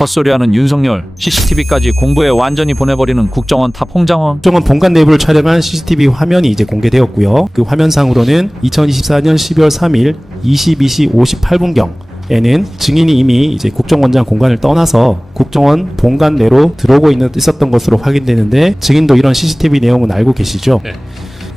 헛소리하는 윤석열 CCTV까지 공부에 완전히 보내버리는 국정원 탑 홍장원 국정원 본관 내부를 촬영한 CCTV 화면이 이제 공개되었고요. 그 화면상으로는 2024년 12월 3일 22시 58분경 에는 증인이 이미 이제 국정원장 공간을 떠나서 국정원 본관 내로 들어오고 있는, 있었던 것으로 확인되는데 증인도 이런 CCTV 내용은 알고 계시죠? 네.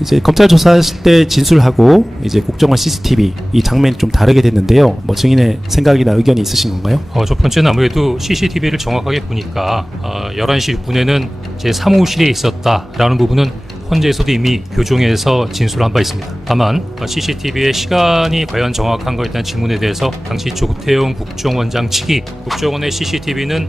이제 검찰 조사하실 때 진술하고 이제 국정원 CCTV 이 장면이 좀 다르게 됐는데요. 뭐 증인의 생각이나 의견이 있으신 건가요? 어, 첫 번째는 아무래도 CCTV를 정확하게 보니까 어, 11시 6분에는 제 사무실에 있었다라는 부분은 헌재에서도 이미 교정해서 진술한 바 있습니다. 다만 CCTV의 시간이 과연 정확한가에 대한 질문에 대해서 당시 조태용 국정원장 측이 국정원의 CCTV는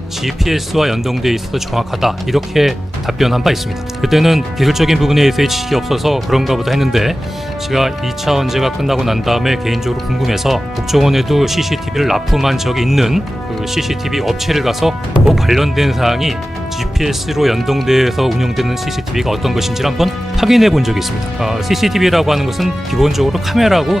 GPS와 연동돼 있어서 정확하다 이렇게 답변한 바 있습니다. 그때는 기술적인 부분에 지식이 없어서 그런가 보다 했는데 제가 2차 헌재가 끝나고 난 다음에 개인적으로 궁금해서 국정원에도 CCTV를 납품한 적이 있는 그 CCTV 업체를 가서 그 관련된 사항이 GPS로 연동돼서 운영되는 CCTV가 어떤 것인지를 한번 확인해 본 적이 있습니다. CCTV라고 하는 것은 기본적으로 카메라고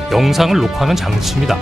영상을 녹화하는 장치입니다.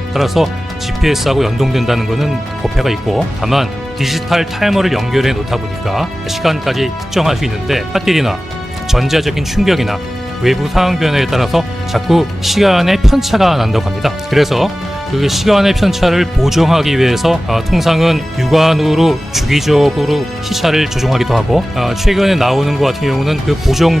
따라서 GPS하고 연동된다는 것은 고폐가 있고 다만 디지털 타이머를 연결해 놓다 보니까 시간까지 특정할 수 있는데 배터리나 전자적인 충격이나 외부 상황 변화에 따라서 자꾸 시간의 편차가 난다고 합니다. 그래서 그 시간의 편차를 보정하기 위해서 아, 통상은 육안으로 주기적으로 시차를 조정하기도 하고 아, 최근에 나오는 것 같은 경우는 그 보정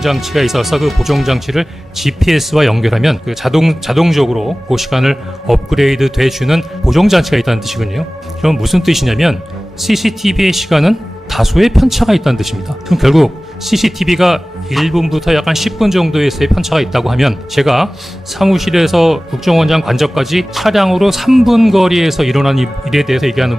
장치가 있어서 그 보정 장치를 GPS와 연결하면 그 자동 자동적으로 그 시간을 업그레이드 돼주는 보정 장치가 있다는 뜻이군요. 그럼 무슨 뜻이냐면 CCTV의 시간은 다소의 편차가 있다는 뜻입니다. 그럼 결국 CCTV가 1분부터 약간 10분 정도에서의 편차가 있다고 하면 제가 사무실에서 국정원장 관저까지 차량으로 3분 거리에서 일어난 이- 일에 대해서 얘기하는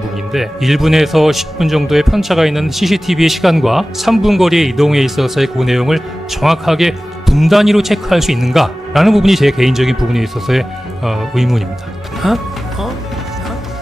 부분인데 1분에서 10분 정도의 편차가 있는 CCTV의 시간과 3분 거리의 이동에 있어서의 그 내용을 정확하게 분 단위로 체크할 수 있는가 라는 부분이 제 개인적인 부분에 있어서의 어, 의문입니다.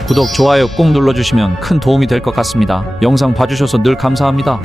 구독 좋아요 꼭 눌러주시면 큰 도움이 될 것 같습니다. 영상 봐주셔서 늘 감사합니다